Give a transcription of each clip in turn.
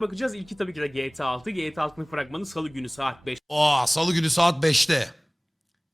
bakacağız. İlki tabii ki de GTA 6. GTA 6'nın fragmanı salı günü saat 5. Aa, salı günü saat 5'te.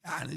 Yani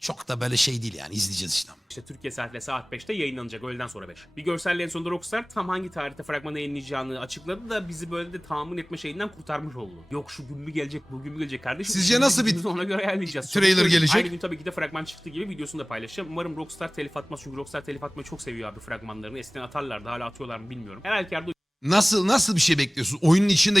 çok da böyle şey değil yani izleyeceğiz işte. İşte Türkiye saatle saat 5'te yayınlanacak öğleden sonra 5. Bir görselle en sonunda Rockstar tam hangi tarihte fragmanı yayınlayacağını açıkladı da bizi böyle de tahmin etme şeyinden kurtarmış oldu. Yok şu gün mü gelecek bugün mü gelecek kardeşim. Sizce nasıl bir ona göre ayarlayacağız. trailer Sonuçta gelecek? Aynı gün tabii ki de fragman çıktı gibi videosunu da paylaşacağım. Umarım Rockstar telif atmaz çünkü Rockstar telif atmayı çok seviyor abi fragmanlarını. Eskiden atarlardı hala atıyorlar mı bilmiyorum. Her halükarda Nasıl nasıl bir şey bekliyorsun? Oyunun içinde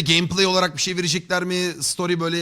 gameplay olarak bir şey verecekler mi? Story böyle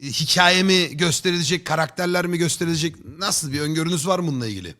e, hikaye mi gösterilecek? Karakterler mi gösterilecek? Nasıl bir öngörünüz var mı bununla ilgili?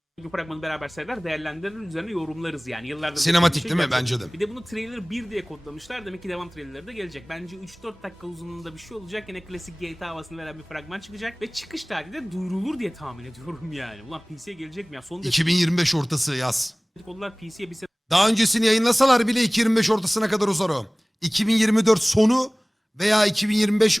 bu fragmanı beraber seyreder değerlendirir üzerine yorumlarız yani. Yıllardır Sinematik bir şey değil mi? Bence de. Bir de bunu trailer 1 diye kodlamışlar. Demek ki devam trailerleri de gelecek. Bence 3-4 dakika uzunluğunda bir şey olacak. Yine klasik GTA havasını veren bir fragman çıkacak. Ve çıkış tarihi de duyurulur diye tahmin ediyorum yani. Ulan PC'ye gelecek mi ya? Son 2025 ortası yaz. dedikodular PC'ye bir Daha öncesini yayınlasalar bile 2025 ortasına kadar uzar o. 2024 sonu veya 2025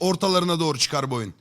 ortalarına doğru çıkar bu oyun.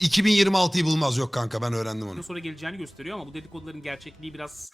2026'yı bulmaz yok kanka ben öğrendim onu. sonra geleceğini gösteriyor ama bu dedikoduların gerçekliği biraz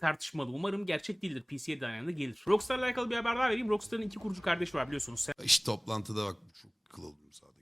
tartışmalı. Umarım gerçek değildir. PC'ye dayanında gelir. Rockstar'la alakalı bir haber daha vereyim. Rockstar'ın iki kurucu kardeşi var biliyorsunuz. İşte toplantıda bak çok kıl oldum. Bana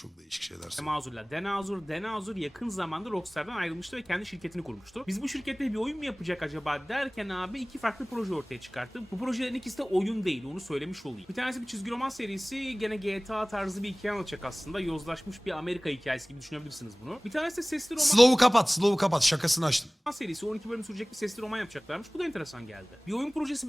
çok değişik şeyler söylüyor. Azur'la Dan Azur, Dan Azur yakın zamanda Rockstar'dan ayrılmıştı ve kendi şirketini kurmuştu. Biz bu şirkette bir oyun mu yapacak acaba derken abi iki farklı proje ortaya çıkarttı. Bu projelerin ikisi de oyun değil onu söylemiş olayım. Bir tanesi bir çizgi roman serisi gene GTA tarzı bir hikaye anlatacak aslında. Yozlaşmış bir Amerika hikayesi gibi düşünebilirsiniz bunu. Bir tanesi de sesli roman Slow'u kapat, slow'u kapat. Şakasını açtım. serisi 12 bölüm sürecek bir sesli roman yapacaklarmış. Bu da enteresan geldi. Bir oyun projesi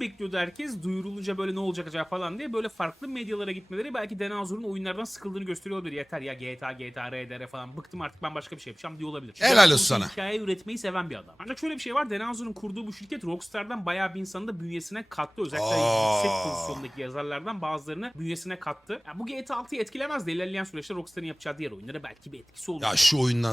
bekliyordu herkes. Duyurulunca böyle ne olacak acaba falan diye böyle farklı medyalara gitmeleri belki Dan Azur'un oyunlardan sıkıldığını gösteriyor olabilir. Yeter ya GTA, GTA, RDR falan bıktım artık ben başka bir şey yapacağım diyor olabilir. Çünkü Helal olsun sana. Hikaye üretmeyi seven bir adam. Ancak şöyle bir şey var. Dan Azur'un kurduğu bu şirket Rockstar'dan bayağı bir insanı da bünyesine kattı. Özellikle Aa. yüksek pozisyondaki yazarlardan bazılarını bünyesine kattı. Ya bu GTA 6'yı etkilemez de ilerleyen süreçte Rockstar'ın yapacağı diğer oyunlara belki bir etkisi olur. Ya şu oyundan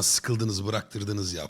sıkıldınız, bıraktırdınız ya.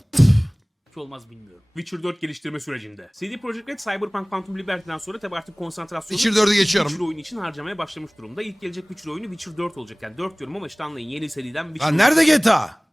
Belki olmaz bilmiyorum. Witcher 4 geliştirme sürecinde. CD Projekt Red Cyberpunk Phantom Liberty'den sonra tabi artık konsantrasyonu Witcher 4'ü geçiyorum. Witcher oyunu için harcamaya başlamış durumda. İlk gelecek Witcher oyunu Witcher 4 olacak. Yani 4 diyorum ama işte anlayın yeni seriden Witcher Lan nerede GTA?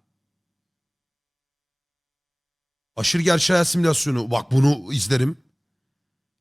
Aşırı gerçek hayat simülasyonu. Bak bunu izlerim.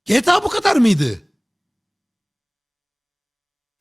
GTA bu kadar mıydı?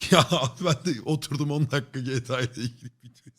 Ya ben de oturdum 10 dakika GTA ile ilgili video.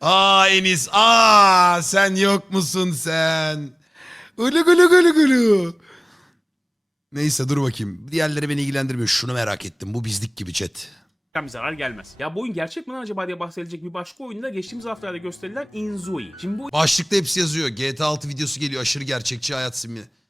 Aa Enis, aa sen yok musun sen? Ulu gulu gulu gulu. Neyse dur bakayım. Diğerleri beni ilgilendirmiyor. Şunu merak ettim. Bu bizlik gibi chat. bir zarar gelmez. Ya bu oyun gerçek mi lan acaba diye bahsedilecek bir başka oyunda geçtiğimiz haftalarda gösterilen Inzoi. Şimdi bu Başlıkta hepsi yazıyor. GTA 6 videosu geliyor. Aşırı gerçekçi hayat simülasyonu.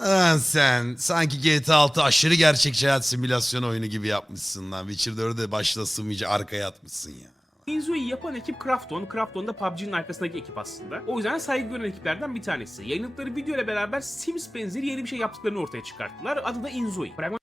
Lan sen sanki GTA 6 aşırı gerçekçi hayat simülasyonu oyunu gibi yapmışsın lan. Witcher 4'e başta sığmayınca arkaya atmışsın ya. Inzoi'yi yapan ekip Krafton. Krafton da PUBG'nin arkasındaki ekip aslında. O yüzden saygı gören ekiplerden bir tanesi. Yayınladıkları video ile beraber Sims benzeri yeni bir şey yaptıklarını ortaya çıkarttılar. Adı da. Fragman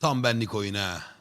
Tam benlik oyun ha.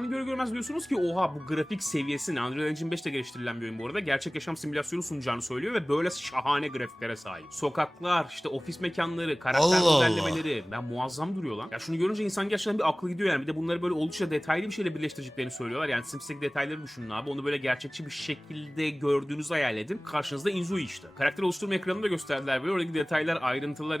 Görü görmez diyorsunuz ki oha bu grafik seviyesi ne? Unreal Engine 5'te geliştirilen bir oyun bu arada. Gerçek yaşam simülasyonu sunacağını söylüyor ve böyle şahane grafiklere sahip. Sokaklar, işte ofis mekanları, karakter Allah. modellemeleri. Ben muazzam duruyor lan. Ya şunu görünce insan gerçekten bir aklı gidiyor yani. Bir de bunları böyle oldukça detaylı bir şeyle birleştireceklerini söylüyorlar. Yani Sims'teki detayları düşünün abi. Onu böyle gerçekçi bir şekilde gördüğünüzü hayal edin. Karşınızda Inzui işte. Karakter oluşturma ekranını da gösterdiler böyle. Oradaki detaylar, ayrıntılar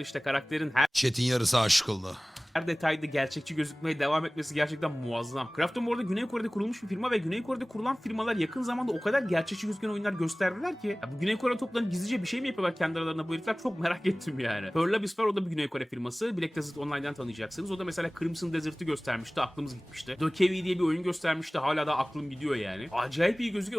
işte karakterin her Chat'in yarısı aşık oldu. Her detayda gerçekçi gözükmeye devam etmesi gerçekten muazzam. Krafton bu arada Güney Kore'de kurulmuş bir firma ve Güney Kore'de kurulan firmalar yakın zamanda o kadar gerçekçi gözüken oyunlar gösterdiler ki ya bu Güney Kore toplanıp gizlice bir şey mi yapıyorlar kendi aralarında bu herifler çok merak ettim yani. Pearl Abyss var o da bir Güney Kore firması. Black Desert Online'dan tanıyacaksınız. O da mesela Crimson Desert'ı göstermişti. Aklımız gitmişti. Dökevi diye bir oyun göstermişti. Hala da aklım gidiyor yani. Acayip iyi gözüken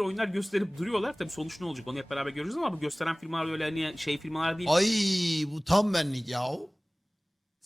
oyunlar gösterip duruyorlar. Tabii sonuç ne olacak onu hep beraber göreceğiz ama bu gösteren firmalar öyle hani şey firmalar değil. Ay bu tam benlik ya.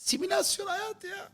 Simülasyon hayat ya.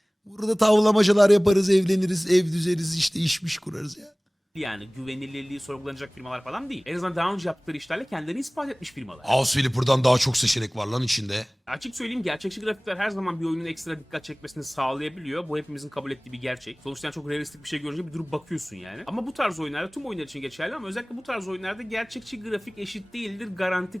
Burada tavlamacılar yaparız, evleniriz, ev düzeriz, işte işmiş kurarız ya. yani güvenilirliği sorgulanacak firmalar falan değil. En azından daha önce yaptıkları işlerle kendilerini ispat etmiş firmalar. House Flipper'dan daha çok seçenek var lan içinde. Açık söyleyeyim gerçekçi grafikler her zaman bir oyunun ekstra dikkat çekmesini sağlayabiliyor. Bu hepimizin kabul ettiği bir gerçek. Sonuçta çok realistik bir şey görünce bir durup bakıyorsun yani. Ama bu tarz oyunlarda tüm oyunlar için geçerli ama özellikle bu tarz oyunlarda gerçekçi grafik eşit değildir. Garanti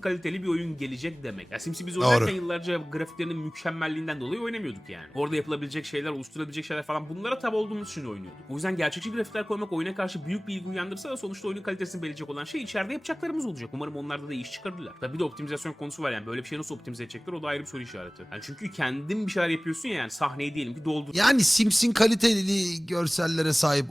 kaliteli bir oyun gelecek demek. Ya Sims'i biz oynarken Doğru. yıllarca grafiklerinin mükemmelliğinden dolayı oynamıyorduk yani. Orada yapılabilecek şeyler, oluşturabilecek şeyler falan bunlara tab olduğumuz için oynuyorduk. O yüzden gerçekçi grafikler koymak oyuna karşı büyük bir ilgi uyandırsa da sonuçta oyunun kalitesini belirleyecek olan şey içeride yapacaklarımız olacak. Umarım onlarda da iş çıkarırlar. Tabii bir de optimizasyon konusu var yani böyle bir şey nasıl optimize edecekler o da ayrı bir soru işareti. Yani çünkü kendin bir şeyler yapıyorsun ya yani sahneyi diyelim ki doldur. Yani Sims'in kaliteli görsellere sahip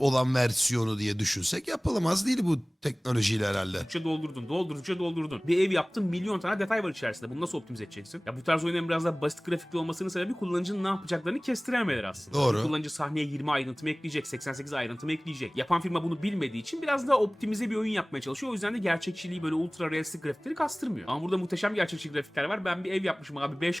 olan versiyonu diye düşünsek yapılamaz değil bu teknolojiyle herhalde. Doldurdukça doldurdun, doldurdukça doldurdun. Bir ev yaptın, milyon tane detay var içerisinde. Bunu nasıl optimize edeceksin? Ya bu tarz oyunların biraz daha basit grafikli olmasının sebebi kullanıcının ne yapacaklarını kestirememeleri aslında. Doğru. Kullanıcı sahneye 20 ayrıntı mı ekleyecek, 88 ayrıntı mı ekleyecek. Yapan firma bunu bilmediği için biraz daha optimize bir oyun yapmaya çalışıyor. O yüzden de gerçekçiliği böyle ultra realistik grafikleri kastırmıyor. Ama burada muhteşem gerçekçi grafikler var. Ben bir ev yapmışım abi 5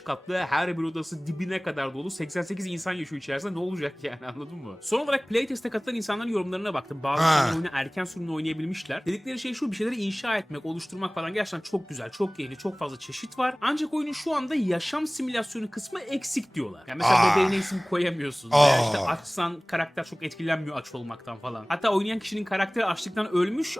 katlı, her bir odası dibine kadar dolu. 88 insan yaşıyor içerisinde. Ne olacak yani anladın mı? Son olarak playtest'e katılan insanların yorumlarına baktım. Bazı oyunu erken sürümde oynayabilmişler. Dedikleri şey şu bir şeyleri inşa etmek, oluşturmak falan gerçekten çok güzel, çok keyifli, çok fazla çeşit var. Ancak oyunun şu anda yaşam simülasyonu kısmı eksik diyorlar. Yani mesela Aa. bebeğine isim koyamıyorsun. Veya Aa. işte açsan karakter çok etkilenmiyor aç olmaktan falan. Hatta oynayan kişinin karakteri açlıktan ölmüş,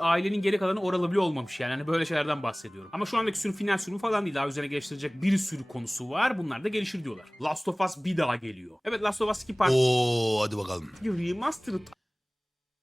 ailenin geri kalanı oralı bile olmamış yani. Hani böyle şeylerden bahsediyorum. Ama şu andaki sürüm final sürümü falan değil. Daha üzerine geliştirecek bir sürü konusu var. Bunlar da gelişir diyorlar. Last of Us bir daha geliyor. Evet Last of Us 2 Part Oo hadi bakalım. 2 Remastered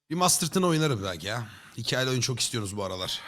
Bir Master'tın oynarım belki ya. Hikayeli oyun çok istiyoruz bu aralar.